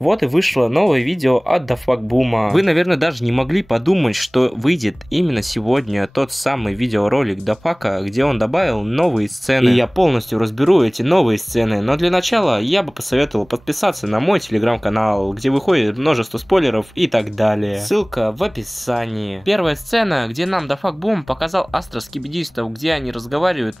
Вот и вышло новое видео от Дафакбума. Вы, наверное, даже не могли подумать, что выйдет именно сегодня тот самый видеоролик Дафака, где он добавил новые сцены. И я полностью разберу эти новые сцены. Но для начала я бы посоветовал подписаться на мой телеграм-канал, где выходит множество спойлеров и так далее. Ссылка в описании. Первая сцена, где нам Дафакбум показал астроскибидистов, где они разговаривают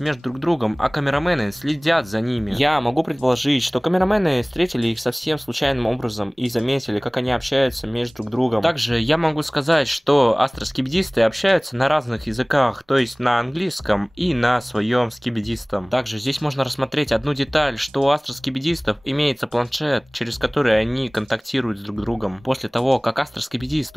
между друг другом, а камерамены следят за ними. Я могу предположить, что камерамены встретили их совсем случайным образом и заметили, как они общаются между друг другом. Также я могу сказать, что астроскибидисты общаются на разных языках, то есть на английском и на своем скибидистом. Также здесь можно рассмотреть одну деталь, что у астроскибидистов имеется планшет, через который они контактируют с друг другом. После того, как астроскибидист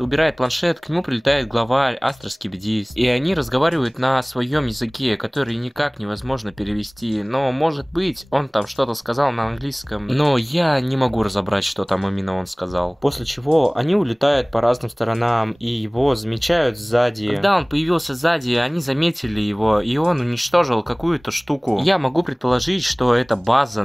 убирает планшет, к нему прилетает главарь астроскибидист, и они разговаривают на своем языке, который никак невозможно перевести, но может быть он там что-то сказал на английском, но я не могу разобрать, что там именно он сказал. После чего они улетают по разным сторонам и его замечают сзади. Когда он появился сзади, они заметили его, и он уничтожил какую-то штуку. Я могу предположить, что это база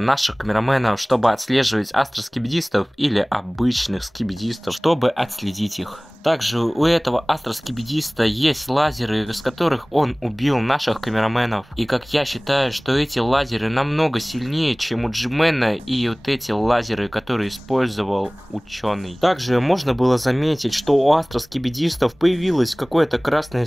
наших камераменов, чтобы отслеживать астроскибидистов или обычных скибидистов, чтобы отследить их. Также у этого астроскибидиста есть лазеры, с которых он убил наших камераменов. И как я считаю, что эти лазеры намного сильнее, чем у Джимена и вот эти лазеры, которые использовал ученый. Также можно было заметить, что у астроскибидистов появилось какое-то красное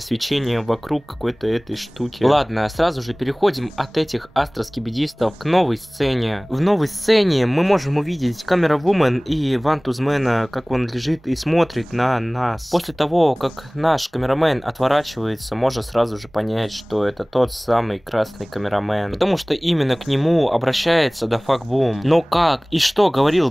свечение вокруг какой-то этой штуки. Ладно, сразу же переходим от этих астроскибидистов к новой сцене. В новой сцене мы можем увидеть камера Вумен и Вантузмена, как он лежит и смотрит на, на нас. После того, как наш камерамен отворачивается, можно сразу же понять, что это тот самый красный камерамен. Потому что именно к нему обращается Дафакбум. Но как и что говорил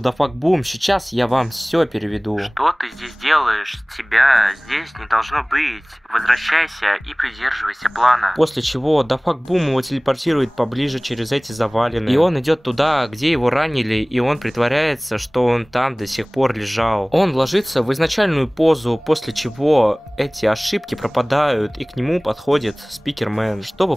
Дафакбум, сейчас я вам все переведу. Что ты здесь делаешь? Тебя здесь не должно быть. Возвращайся и придерживайся плана. После чего Дафакбум его телепортирует поближе через эти завалины. И он идет туда, где его ранили, и он притворяется, что он там до сих пор лежал. Он ложится в изначальную позу паузу, после чего эти ошибки пропадают, и к нему подходит спикермен, чтобы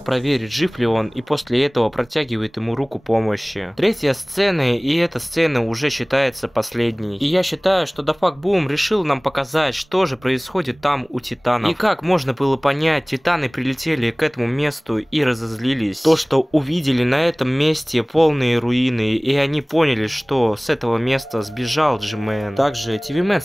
проверить, жив ли он, и после этого протягивает ему руку помощи. Третья сцена, и эта сцена уже считается последней. И я считаю, что Дафак Бум решил нам показать, что же происходит там у Титанов. И как можно было понять, Титаны прилетели к этому месту и разозлились. То, что увидели на этом месте полные руины, и они поняли, что с этого места сбежал Джимен. Также ТВ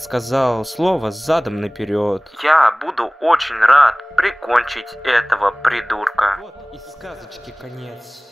сказал слово за задом наперед. Я буду очень рад прикончить этого придурка. Вот и сказочки конец.